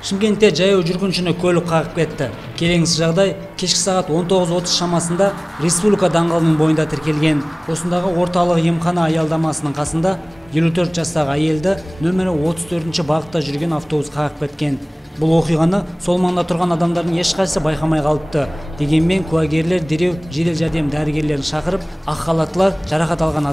шымкентте жаяу жүргіншіні көлік қағып кетті. Келеңсіз жағдай кешкі сағат 19.30 шамасында республика даңғылының бойында тіркелген. Осындағы орталық емхана аялдамасының қасында 54 жастағы әйелді нөмірі 34 бағытта жүрген автобус қағып кеткен. Бұл оқиғаны сол маңда тұрған адамдардың ешқайсысы байқамай қалыпты. Дегенмен куәгерлер дереу жедел жәрдем дәрігерлерін шақырып ақ халаттылар жарақат алған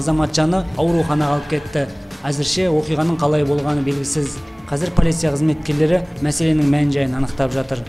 азаматшаны ауруханаға алып кетті. Әзірше оқиғаның қалай болғаны белгісіз. Қазір полиция қызметкерлері мәселенің мән жайын анықтап жатыр.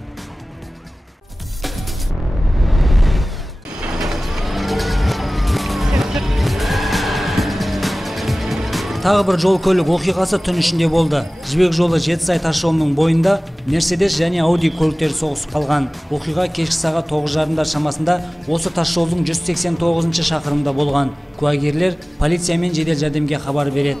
Тағы бір жол көлік оқиғасы түн ішінде болды. Жібек жолы жетісай тасжолының бойында мерседес және ауди көліктері соғысып қалған. Оқиға кешкі сағат тоғыз жарымдар шамасында осы тасжолдың 189 шақырымында болған. Куәгерлер полиция мен жедел жәрдемге хабар береді.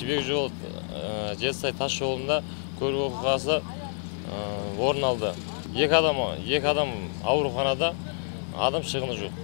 Жібек жолы ә, жетісай тас жолында көлік оқиғасы орын алды. Екі адам екі адам ауруханада адам шығыны жоқ.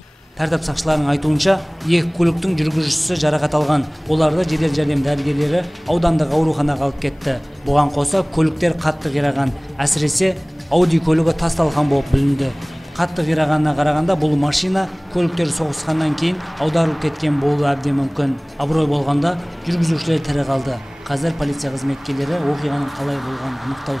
Тәртіп сақшыларының айтуынша екі көліктің жүргізушісі жарақат алған. Оларды жедел жәрдем дәрігерлері аудандық ауруханаға алып кетті. Бұған қоса көліктер қатты қираған. Әсіресе ауди көлігі тас талқан болып бүлінді қатты қирағанына қарағанда бұл машина көліктер соғысқаннан кейін аударылып кеткен болуы әбден мүмкін. Абырой болғанда жүргізушілер тірі қалды. Қазір полиция қызметкерлері оқиғаның қалай болғанын анықтау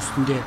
үстінде.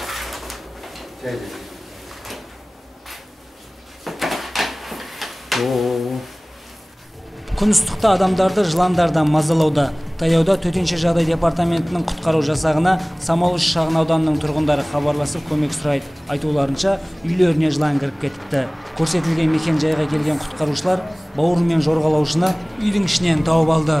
Күн ыстықта адамдарды жыландардан мазалауда. Таяуда төтенше жағдай департаментінің құтқару жасағына самал шағын ауданының тұрғындары хабарласып көмек сұрайды. Айтуларынша үйлеріне жылан кіріп кетіпті. Көрсетілген мекен жайға келген құтқарушылар бауырымен жорғалаушыны үйдің ішінен тауып алды.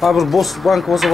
А бір бос банк болса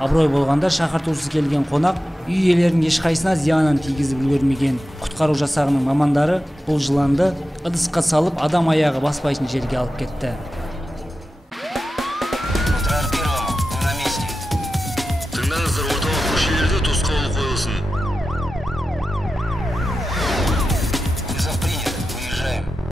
абырой болғанда шақыртусыз келген қонақ үй иелерінің ешқайсысына зиянын тигізіп үлгермеген. Құтқару жасағының мамандары бұл жыланды ыдысқа салып адам аяғы баспайтын жерге алып кетті.